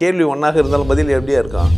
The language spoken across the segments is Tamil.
கேள்வி ஒன்றாக இருந்தாலும் பதில் எப்படியா இருக்கும்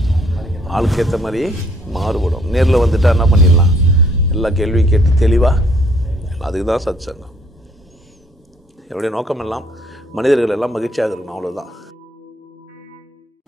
ஆளுக்கு ஏற்ற மாதிரி மாறுபடும். நேரில் வந்துட்டா என்ன பண்ணிடலாம்? எல்லா கேள்வியும் கேட்டு தெளிவாக அதுக்கு தான் சத் சங்கம் என்னுடைய நோக்கம் எல்லாம் மனிதர்கள் எல்லாம் மகிழ்ச்சியாக இருக்கணும் அவ்வளோதான்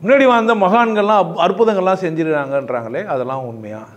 முன்னாடி வாழ்ந்த மகான்கள்லாம் அப்- அற்புதங்கள்லாம் செஞ்சுருக்காங்கன்றாங்களே அதெல்லாம் உண்மையா?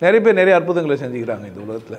நிறைய பேர் நிறைய அற்புதங்களை செஞ்சுக்கிறாங்க இந்த உலகத்தில்.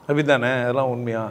அப்படித்தானே? அதெல்லாம் உண்மையா?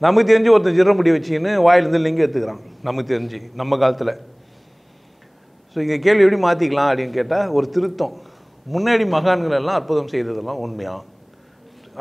நமக்கு தெரிஞ்சு ஒருத்தன் ஜிரமுடி வச்சுக்கின்னு வாயிலேருந்து லிங்கம் எடுத்துக்கிறான் நமக்கு தெரிஞ்சு நம்ம காலத்தில். ஸோ இங்கே கேள்வி எப்படி மாற்றிக்கலாம் அப்படின்னு கேட்டால் ஒரு திருத்தம். முன்னாடி மகான்கள் எல்லாம் அற்புதம் செய்ததெல்லாம் உண்மையாக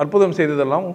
அற்புதம் செய்ததெல்லாம்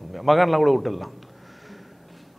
உண்மையாக மகான்லாம் கூட விட்டுடலாம்.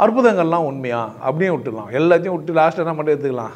அற்புதங்கள்லாம் உண்மையா? அப்படியே விட்டுடலாம். எல்லாத்தையும் விட்டு லாஸ்ட்டாக என்ன மட்டும் எடுத்துக்கலாம்?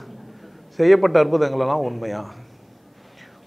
செய்யப்பட்ட அற்புதங்களெல்லாம் உண்மையா?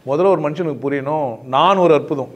முதல்ல ஒரு மனுஷனுக்கு புரியணும் நான் ஒரு அற்புதம்.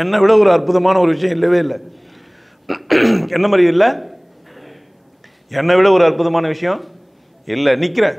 என்னை விட ஒரு அற்புதமான ஒரு விஷயம் இல்லவே இல்லை. என்ன மாதிரி இல்லை? என்னை விட ஒரு அற்புதமான விஷயம் இல்லை. நிற்கிறேன்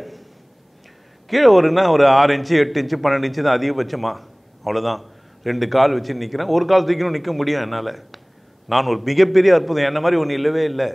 கீழே ஒருனா ஒரு ஆறு இன்ச்சு எட்டு இன்ச்சு பன்னெண்டு இன்ச்சு தான் அதிகபட்சமா? அவ்வளோதான் ரெண்டு கால் வச்சு நிற்கிறேன் ஒரு கால் தூக்கணும் நிற்க முடியும் என்னால். நான் ஒரு மிகப்பெரிய அற்புதம். என்ன மாதிரி ஒன்று இல்லவே இல்லை.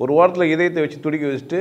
ஒரு வாரத்தில் இதயத்தை வச்சு துடிக்க வச்சுட்டு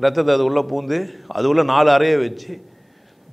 ரத்தத்தை அது உள்ளே பூந்து அது உள்ள நாலு அறையை வச்சு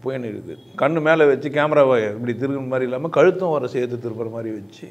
போயின்னு இருக்குது கண்ணு மேலே வச்சு கேமராவை இப்படி திருகுற மாதிரி இல்லாமல் கழுத்தும் வர சேர்த்து திருப்புற மாதிரி வச்சு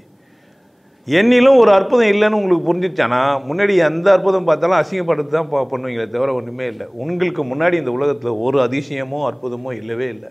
என்னிலும் ஒரு அற்புதம் இல்லைன்னு உங்களுக்கு புரிஞ்சிச்சானா முன்னாடி எந்த அற்புதம் பார்த்தாலும் அசிங்கப்படுத்து தான் பா- பண்ணுவீங்களே தவிர ஒன்றுமே இல்லை. உங்களுக்கு முன்னாடி இந்த உலகத்தில் ஒரு அதிசயமோ அற்புதமோ இல்லவே இல்லை.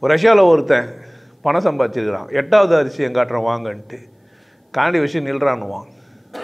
ஒரு ரஷ்யாவில் ஒருத்தன் பணம் சம்பாதிச்சிருக்கிறான். எட்டாவது அதிசயம் காட்டுறான் வாங்கன்ட்டு. காண்டி விஷயம் நில்றான்னுவான்.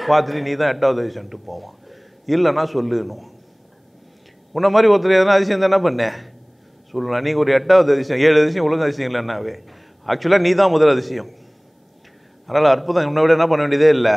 பார்த்துட்டு நீ தான் எட்டாவது அதிசயம்ட்டு போவான். இல்லைன்னா சொல்லுன்னுவான். உன்ன மாதிரி ஒருத்தர் எதனா அதிசயம் தானே பண்ணேன் சொல்லலாம் நீங்கள் ஒரு எட்டாவது அதிசயம் ஏழு அதிசயம் உலக அதிசயம் இல்லைன்னாவே. ஆக்சுவலாக நீ தான் முதல் அதிசயம். அதனால் அற்புதம். இன்னை விட என்ன பண்ண வேண்டியதே இல்லை.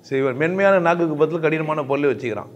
செய்வார் மென்மையான நாக்குக்கு பதில் கடினமான பொருளை வச்சுக்கிறான்.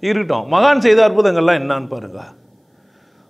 இருக்கட்டும். மகான் செய்த அற்புதங்கள்லாம் என்னான்னு பாருங்க.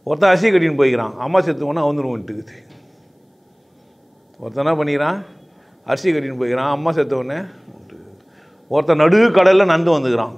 ஒருத்தன் அசி கட்டின்னு போய்க்கிறான். அம்மா செத்துவோன்னா அவந்துருவோன்ட்டுக்குது ஒருத்தன் என்ன பண்ணிக்கிறான்? அரிசி கட்டின்னு போய்க்கிறான். அம்மா செத்தவொடனே ஒருத்தன் நடு கடலில் நந்து வந்துக்கிறான்.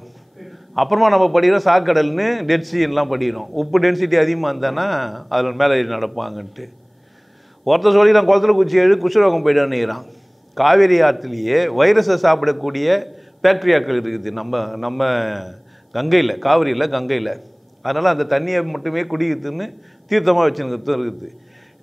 அப்புறமா நம்ம படிக்கிறோம் சாக்கடல்னு டென்சிட்டிலாம் படிக்கிறோம். உப்பு டென்சிட்டி அதிகமாக இருந்தானா அதில் மேலே ஏறி நடப்பாங்கன்ட்டு. ஒருத்தர் சொல்லிக்கிறான் குளத்துல குச்சி எழு குஷ்ரோகம் போய்டான்னுக்கிறான் காவேரி ஆற்றுலேயே வைரஸை சாப்பிடக்கூடிய பேக்டீரியாக்கள் இருக்குது. நம்ம நம்ம கங்கையில் காவிரியில் கங்கையில். அதனால் அந்த தண்ணியை மட்டுமே குடிக்கிறதுன்னு தீர்த்தமாக வச்சுருக்கிறது இருக்குது.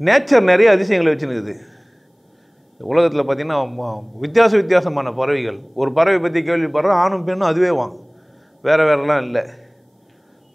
நேச்சர் நிறைய அதிசயங்களை வச்சுருக்குது. உலகத்தில் பார்த்திங்கன்னா வித்தியாச வித்தியாசமான பறவைகள். ஒரு பறவை பற்றி கேள்விப்படுறோம் ஆணும் பெண்ணும் அதுவே வாங்க. வேறு வேறெல்லாம் இல்லை.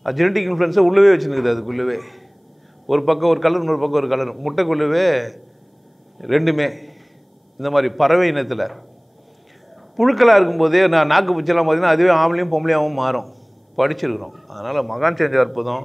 அது ஜெனட்டிக் இன்ஃப்ளூயன்ஸை உள்ளவே வச்சுருக்குது அதுக்குள்ளவே. ஒரு பக்கம் ஒரு கலர் இன்னொரு பக்கம் ஒரு கலர். முட்டைக்குள்ளவே ரெண்டுமே. இந்த மாதிரி பறவை இனத்தில். புழுக்களாக இருக்கும்போதே நான் நாக்கு பூச்செல்லாம் பார்த்தீங்கன்னா அதுவே ஆம்பளையும் பொம்பளையாகவும் மாறும். படிச்சிருக்கிறோம். அதனால் மகான் செஞ்ச அற்புதம்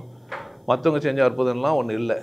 மற்றவங்க செஞ்ச அற்புதம்லாம் ஒன்று இல்லை.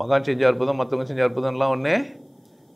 மகான் செஞ்ச அற்புதம் மற்றவங்க செஞ்ச அற்புதம்லாம் ஒன்று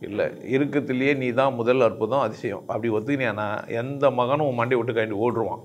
இல்லை. இருக்கத்துலேயே நீ தான் முதல் அற்புதம் அதிசயம். அப்படி ஒத்துக்கினியானா எந்த மகனும் உன் மண்டையை விட்டு கைண்டு ஓடுருவான்.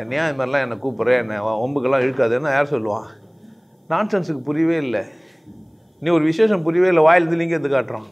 என்னையா இது மாதிரிலாம் என்னை கூப்பிட்றேன் என்னை ஒம்புக்கெல்லாம் இழுக்காதுன்னு யார் சொல்லுவான் நான்சென்ஸுக்கு புரியவே இல்லை. நீ ஒரு விசேஷம் புரியவே இல்லை வாயிலிருந்து லிங்கம் காட்டுறான்.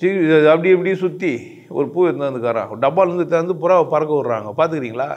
சரி அப்படி இப்படி சுற்றி ஒரு பூ எடுத்து டப்பாலேருந்து திறந்து புறாவை பறக்க விட்றாங்க. பார்த்துக்கிறீங்களா?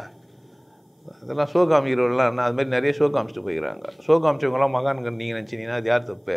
அதெல்லாம் ஷோ காமிக்கிறவங்களாம் என்ன அது மாதிரி நிறைய ஷோ காமிச்சிட்டு போய்க்கிறாங்க. ஷோ காமிச்சவங்களாம் மகான்கள் நீங்கள் நினச்சினீங்கன்னா அது யார் தப்பு?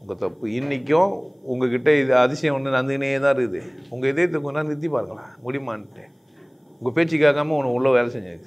உங்கள் தப்பு. இன்றைக்கும் உங்ககிட்ட இது அதிசயம் ஒன்று நந்துக்கினே தான் இருக்குது. உங்கள் இதயத்தை கொஞ்ச நேரம் நிறுத்தி பார்க்கலாம் முடியுமான்ட்டு. உங்கள் பேச்சு கேட்காம உன்னை உள்ளே வேலை செஞ்சது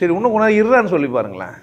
சரி இன்னும் கொஞ்ச நேரம் இருறான்னு சொல்லி பாருங்களேன்.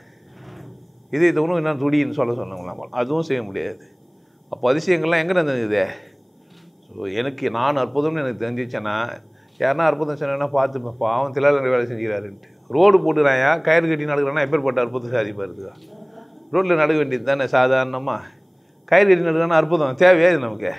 இதயத்தை இன்னும் என்ன துடின்னு சொல்ல சொன்னாங்களாம் அதுவும் செய்ய முடியாது. அப்போ அதிசயங்கள்லாம் எங்கே தெரிஞ்சது ஸோ எனக்கு நான் அற்புதம்னு எனக்கு தெரிஞ்சிச்சேன்னா யாருன்னா அற்புதம் சொன்னா பார்த்துப்பேன். பாவம் திலாலங்க வேலை செஞ்சுக்கிறாருன்ட்டு. ரோடு போட்டுறாயா கயிறு கட்டி நடக்கிறானா எப்பேற்பட்ட அற்புதம் சாதிப்பாருக்கா ரோட்டில் நடக்க வேண்டியது தானே சாதாரணமாக கயிறு கட்டி நடக்கிறானா அற்புதம் தேவையா இது நமக்கு?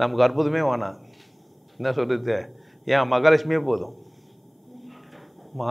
நமக்கு அற்புதமே வேணாம். என்ன சொல்கிறது ஏன் மகாலட்சுமியே போதும்.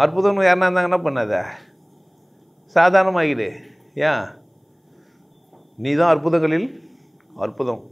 அற்புதம்னு யாருன்னா இருந்தாங்கன்னா பண்ணாத. சாதாரணமாகிடு. ஏன்? நீ தான் அற்புதங்களில் அற்புதம்.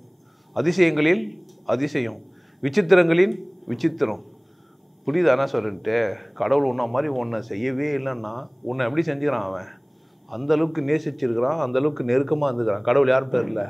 அதிசயங்களில் அதிசயம். விசித்திரங்களின் விசித்திரம். புரியுதானா சொல்லிட்டு கடவுள் உன்ன மாதிரி உன்னை செய்யவே இல்லைன்னா உன்னை எப்படி செஞ்சுக்கிறான் அவன்? அந்த அளவுக்கு நேசிச்சிருக்கிறான் அந்த அளவுக்கு நெருக்கமாக இருந்துக்கிறான். கடவுள் யார் பேரில்?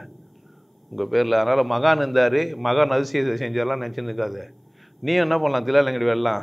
உங்கள் பேரில். அதனால் மகான் இருந்தார் மகான் அதிசயத்தை செஞ்சாலாம் நினச்சின்னு இருக்காது நீ என்ன பண்ணலாம்? திலாலங்கடி வெள்ளலாம்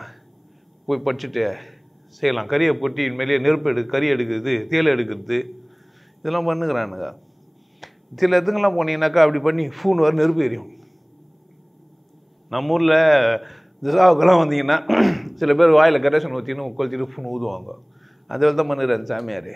போய் படிச்சுட்டு செய்யலாம். கறியை பொட்டி மேலேயே நெருப்பு எடு கறி எடுக்கிறது தேலை எடுக்கிறது. இதெல்லாம் பண்ணுகிறானுங்க. சில இதுங்கெல்லாம் போனீங்கன்னாக்கா அப்படி பண்ணி ஃபூன் வர நெருப்பு எரியும். நம்ம ஊரில் திசாவுக்கெல்லாம் வந்தீங்கன்னா சில பேர் வாயில் கரேஷன் ஊற்றின்னு கொளுத்திட்டு ஃபூன் ஊதுவாங்க. அது வேலை தான் பண்ணுகிறார் அந்த சாமியார்.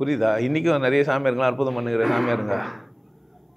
புரியுதா? இன்றைக்கும் நிறைய சாமியாருங்களாம் அற்புதம் பண்ணுகிற சாமியாருங்க.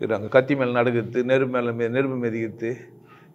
இருக்கிறாங்க கத்தி மேலே நடுக்கிறது நெருப்பு மேலே நெருப்பு மெதிக்கிறது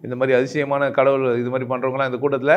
இந்த மாதிரி அதிசயமான கடவுள் இது மாதிரி பண்ணுறவங்களாம் இந்த கூட்டத்தில்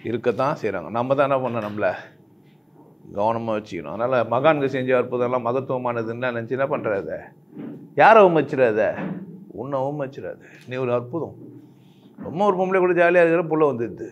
இருக்கத்தான் செய்கிறாங்க நம்ம தான் என்ன பண்ணோம் நம்மள? கவனமாக வச்சுக்கணும். அதனால் மகான்கள் செஞ்ச அற்புதம்லாம் மகத்துவமானதுன்னா நினச்சி என்ன பண்ணுறாத யாரை உமைச்சிடாத உன்னை உமைச்சிடாத நீ ஒரு அற்புதம். ரொம்ப ஒரு பொம்பளை கூட ஜாலியாக இருக்கிற புள்ள வந்துடுது.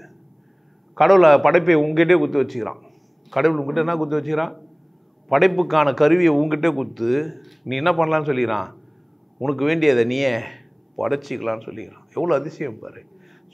கடவுளை படைப்பை உங்ககிட்டே குத்து வச்சுக்கிறான். கடவுள் உங்ககிட்ட என்ன குத்து வச்சுக்கிறான்? படைப்புக்கான கருவியை உங்ககிட்டே குத்து நீ என்ன பண்ணலான்னு சொல்லிக்கிறான்? உனக்கு வேண்டியதை நீயே படைச்சிக்கலான்னு சொல்லிக்கிறான். எவ்வளோ அதிசயம் பாரு.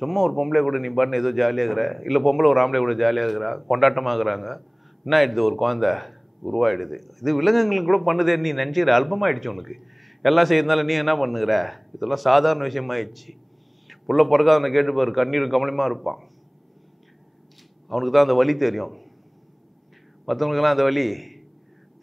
சும்மா ஒரு பொம்பளை கூட நீ பாட்டு ஏதோ ஜாலியாக இருக்கிற இல்லை பொம்பளை ஒரு ஆம்பளை கூட ஜாலியாக இருக்கிறா கொண்டாட்டமாக இருக்கிறாங்க. என்ன ஆகிடுது ஒரு குழந்தை உருவாயிடுது. இது விலங்குங்களுக்கு கூட பண்ணுதே நீ நினச்சிக்கிற அல்பமாயிடுச்சு உனக்கு. எல்லாம் செய்யறதுனால நீ என்ன பண்ணுகிற? இதெல்லாம் சாதாரண விஷயமாயிடுச்சு. புள்ள பிறக்காதவனை கேட்டு பாரு கண்ணீரும் கமலமாக இருப்பான். அவனுக்கு தான் அந்த வழி தெரியும். மற்றவங்களுக்கெல்லாம் அந்த வழி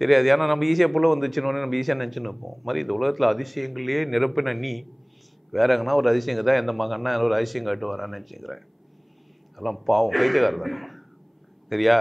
தெரியாது. ஏன்னா நம்ம ஈஸியாக புள்ள வந்துச்சுன்னு நம்ம ஈஸியாக நினச்சின்னு இருப்போம். மாதிரி இந்த உலகத்தில் அதிசயங்களையே நிரப்பின நீ வேற எங்கன்னா ஒரு அதிசயங்க தான் எந்த மகன்னா ஒரு அதிசயம் காட்டு வரான்னு நினச்சிக்கிறேன். அதெல்லாம் பாவம். பைத்தியக்காரர் தானே. சரியா?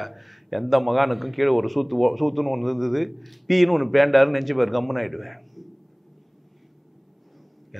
எந்த மகானுக்கும் கீழே ஒரு சூத்து சூத்துன்னு ஒன்று இருந்தது. பீன்னு ஒன்று பேண்டாருன்னு நினச்சி பேர் கம்முன்னு ஆகிடுவேன்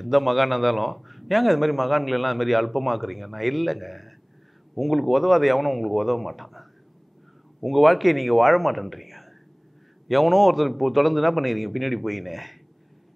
எந்த மகான் இருந்தாலும் ஏங்க இது மாதிரி மகான்கள் எல்லாம் இது மாதிரி அல்பமாக்குறீங்க? நான் இல்லைங்க. உங்களுக்கு உதவாத எவனும் உங்களுக்கு உதவ மாட்டான். உங்கள் வாழ்க்கையை நீங்கள் வாழ மாட்டேன்றீங்க. எவனோ ஒருத்தர் இப்போ தொடர்ந்து என்ன பண்ணிக்கிறீங்க? பின்னாடி போயினே.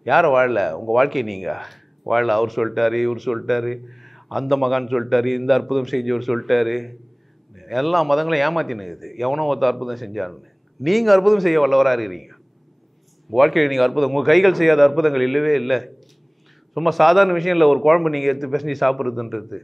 யாரை வாழல? உங்கள் வாழ்க்கையை நீங்கள் வாழல அவர் சொல்லிட்டாரு இவர் சொல்லிட்டாரு. அந்த மகான் சொல்லிட்டாரு இந்த அற்புதம் செஞ்சவர் சொல்லிட்டாரு. எல்லா மதங்களும் ஏமாத்தினுக்குது எவனோ ஒருத்தர் அற்புதம் செஞ்சாருன்னு நீங்கள் அற்புதம் செய்ய வல்லவராக இருக்கிறீங்க. உங்கள் வாழ்க்கையில் நீங்கள் அற்புதம் உங்கள் கைகள் செய்யாத அற்புதங்கள் இல்லவே இல்லை. சும்மா சாதாரண விஷயம் இல்லை ஒரு குழம்பு நீங்கள் எடுத்து பிசைஞ்சு சாப்பிட்றதுன்றது.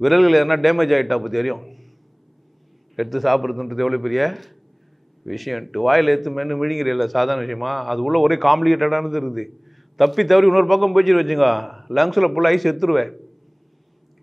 விரல்கள் எதனா டேமேஜ் ஆகிட்டா அப்போ தெரியும். எடுத்து சாப்பிட்றதுன்றது எவ்வளோ பெரிய விஷயம்ட்டு வாயில் எடுத்து மென்று விழுங்கிறீல்ல சாதாரண விஷயமா? அது உள்ளே ஒரே காம்ப்ளிகேட்டடானது இருக்குது. தப்பி தவறி இன்னொரு பக்கம் போயிட்டு வச்சுங்க லங்ஸில் ஐஸ் எடுத்துருவேன்.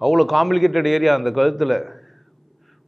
அவ்வளோ காம்ப்ளிகேட்டட் ஏரியா அந்த கழுத்தில்.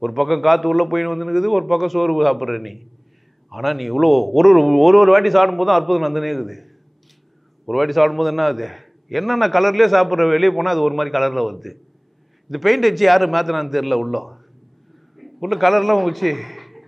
ஒரு பக்கம் காற்று உள்ளே போயின்னு வந்துனுக்குது ஒரு பக்கம் சோறு சாப்பிட்ற நீ. ஆனால் நீ இவ்வளோ ஒரு ஒரு ஒரு ஒரு வாட்டி சாப்பிடும்போது தான் அற்புதம் நடந்துனே இருக்குது. ஒரு வாட்டி சாப்பிடும்போது என்ன ஆகுது? என்னென்ன கலர்லேயே சாப்பிட்ற வெளியே போனால் அது ஒரு மாதிரி கலரில் வருது. இந்த பெயிண்ட் அடிச்சு யார் மாற்றினான்னு தெரில உள்ளே. உள்ள கலர்லாம் வச்சு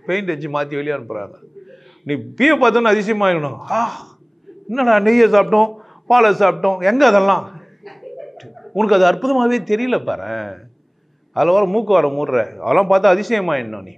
பெயிண்ட் அடிச்சு மாற்றி வெளியே அனுப்புகிறாங்க நீ பீயை பார்த்தோன்னு அதிசயமாகணும் ஆ என்னடா நெய்யை சாப்பிட்டோம் பாலை சாப்பிட்டோம் எங்கே அதெல்லாம்? உனக்கு அது அற்புதமாகவே தெரியல பாரு அதில் வர மூக்கு வர மூடுற. அதெல்லாம் பார்த்தா அதிசயமாயிடணும் நீ.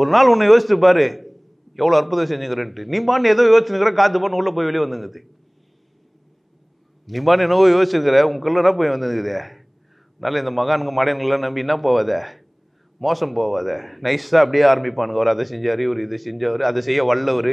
ஒரு நாள் உன்னை யோசிச்சு பாரு. எவ்வளோ அற்புதம் செஞ்சுக்கிறேன்ட்டு. நீ ஏதோ யோசிச்சுக்கிற காற்று பண்ணு உள்ளே போய் வெளியே வந்துங்குது. நீ பான்னு என்னவோ யோசிச்சுக்கிற உங்களுக்குள்ள போய் வந்துங்குது? அதனால் இந்த மகானுங்க மடையன்கள்லாம் நம்பி என்ன போவாத? மோசம் போவாத. நைஸாக அப்படியே ஆரம்பிப்பானுங்க. அவர் அதை செஞ்சார் இவர் இதை செஞ்சவர் அதை செய்ய வல்லவர்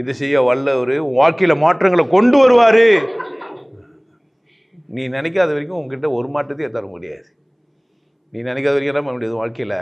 இதை செய்ய வல்லவர் உன் வாழ்க்கையில் மாற்றங்களை கொண்டு வருவார். நீ நினைக்காத வரைக்கும் உங்ககிட்ட ஒரு மாற்றத்தையே தர முடியாது. நீ நினைக்காத வரைக்கும் என்ன பண்ண முடியாது? வாழ்க்கையில்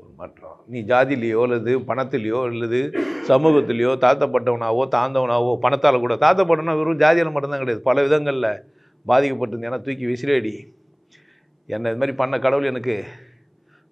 ஒரு மாற்றம். நீ ஜாதிலேயோ அல்லது பணத்திலேயோ அல்லது சமூகத்திலேயோ தாழ்த்தப்பட்டவனாவோ தாழ்ந்தவனாவோ பணத்தால் கூட தாழ்த்தப்பட்டவனா வெறும் ஜாதியால் மட்டும்தான் கிடையாது. பல விதங்களில் பாதிக்கப்பட்டிருந்தேன்னா தூக்கி விசிறேடி. என்னை இது மாதிரி பண்ண கடவுள் எனக்கு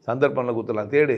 சந்தர்ப்பங்களை குத்தலாம் தேடு.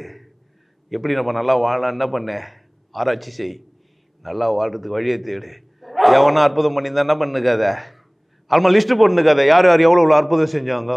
எப்படி நம்ம நல்லா வாழலாம்? என்ன பண்ண? ஆராய்ச்சி செய். நல்லா வாழ்கிறதுக்கு வழியை தேடு. எவனா அற்புதம் பண்ணியிருந்தா என்ன பண்ணுக்காத ஆல்மா லிஸ்ட்டு போட்டுக்காத யார் யார் எவ்வளோ எவ்வளோ அற்புதம் செஞ்சாங்க?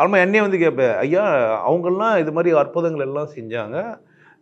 ஆல்மா என்னையே வந்து கேட்பேன் ஐயா அவங்கெல்லாம் இது மாதிரி அற்புதங்கள் எல்லாம் செஞ்சாங்க.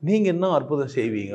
நீங்கள் என்ன அற்புதம் செய்வீங்க?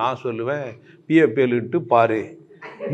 நான் சொல்லுவேன் பிஏ பேலுன்ட்டு பாரு.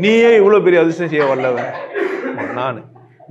நீயே இவ்வளோ பெரிய அதிர்ஷ்டம் செய்ய வரலவன் நான்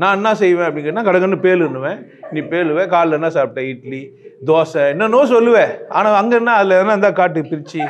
நான் என்ன செய்வேன்? அப்படிங்கன்னா கடகன்னு பேலுன்னுவேன். நீ பேலுவேன் காலைல என்ன சாப்பிட்ட? இட்லி தோசை என்னென்னோ சொல்லுவேன் ஆனால் அங்கே என்ன அதில் என்ன இருந்தால் காட்டு பிரித்து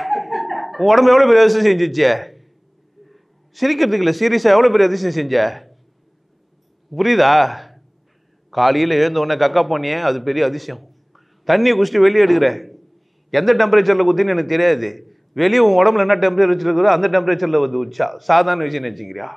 உன் உடம்பு எவ்வளோ பெரிய அதிர்ஷ்டம் செஞ்சிச்சே? சிரிக்கிறதுக்கு இல்லை சீரியஸாக எவ்வளோ பெரிய அதிர்ஷ்டம் செஞ்ச? புரியுதா? காலையில் எழுந்த உடனே கக்கா போனியே அது பெரிய அதிசயம். தண்ணியை குடிச்சிட்டு வெளியே எடுக்கிறேன் எந்த டெம்பரேச்சரில் குத்தின்னு எனக்கு தெரியாது. வெளியே உன் உடம்புல என்ன டெம்பரேச்சர் இருக்கிறோ அந்த டெம்பரேச்சரில் வந்து உச்சா? சாதாரண விஷயம் நினச்சிக்கிறியா?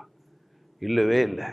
இல்லவே இல்லை.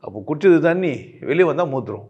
அப்போ குடிச்சது தண்ணி வெளியே வந்தால் மூத்திரம்.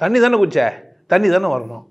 தண்ணி தானே குச்ச தண்ணி தானே வரணும்.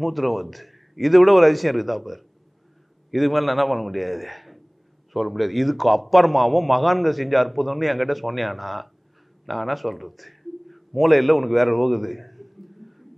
மூத்திரம் வருது இதை விட ஒரு அதிசயம் இருக்குதா பார்? இதுக்கு மேலே நான் என்ன பண்ண முடியாது? சொல்ல முடியாது. இதுக்கு அப்புறமாவும் மகான்கள் செஞ்ச அற்புதம்னு என்கிட்ட சொன்னியானா நான் என்ன சொல்கிறது மூளை இல்லை உனக்கு வேறு போகுது.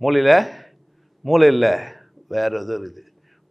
மூளையில் மூளை இல்லை வேறு எதுவும் இருக்குது.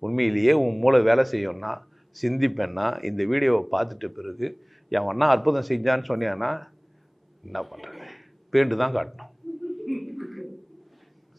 உண்மையிலேயே உன் மூளை வேலை செய்யணும்னா சிந்திப்பேன்னா இந்த வீடியோவை பார்த்துட்ட பிறகு என் அண்ணா அற்புதம் செஞ்சான்னு சொன்னியானா என்ன பண்ணுறது பேண்டு தான் காட்டணும்.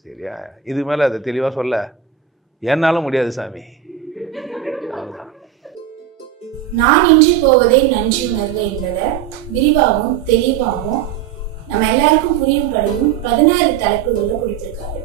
சரியா? இது மேலே அதை தெளிவாக சொல்ல என்னாலும் முடியாது சாமி. நான் இன்றி போவதே நன்றி உணர்வு என்பதை விரிவாகவும் தெளிவாகவும் நம்ம எல்லாருக்கும் புரியும் படியும் பதினாறு தலைப்புகள்ல கொடுத்திருக்காரு.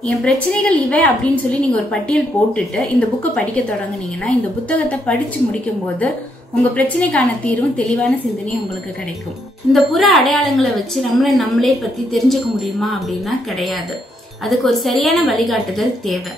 என் பிரச்சனைகள் இவை அப்படின்னு சொல்லி நீங்க ஒரு பட்டியல் போட்டுட்டு இந்த புக்கை படிக்க தொடங்குனீங்கன்னா இந்த புத்தகத்தை படிச்சு முடிக்கும் போது உங்க பிரச்சனைக்கான தீர்வும் தெளிவான சிந்தனையும் உங்களுக்கு கிடைக்கும். இந்த புற அடையாளங்களை வச்சு நம்மளை நம்மளே பத்தி தெரிஞ்சுக்க முடியுமா அப்படின்னா கிடையாது. அதுக்கு ஒரு சரியான வழிகாட்டுதல் தேவை.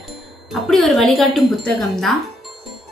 அப்படி ஒரு வழிகாட்டும் புத்தகம் தான்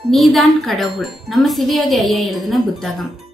நீதான் கடவுள். நம்ம சிவயோகி ஐயா எழுதின புத்தகம்.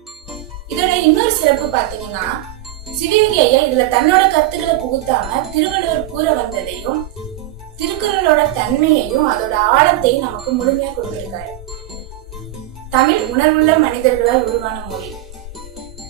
இதோட இன்னொரு சிறப்பு பாத்தீங்கன்னா சிவயோகி ஐயா இதுல தன்னோட கருத்துக்களை புகுத்தாம திருவள்ளுவர் கூற வந்ததையும் திருக்குறளோட தன்மையையும் அதோட ஆழத்தையும் நமக்கு முழுமையா கொடுத்திருக்காரு. தமிழ் உணர்வுள்ள மனிதர்களால் உருவான மொழி.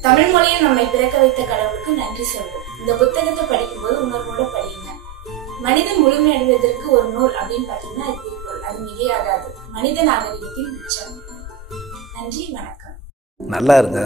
தமிழ் மொழியை நம்மை பிறக்க வைத்த கடவுளுக்கு நன்றி சொல்வோம். இந்த புத்தகத்தை படிக்கும்போது உணர்வோட படியுங்க. மனிதன் முழுமையடைவதற்கு ஒரு நூல் அப்படின்னு பாத்தீங்கன்னா அது திருக்குறள் அது மிகையாகாது. மனித நாகரிகத்தின் உச்சம். நன்றி வணக்கம். நல்லா இருக்கா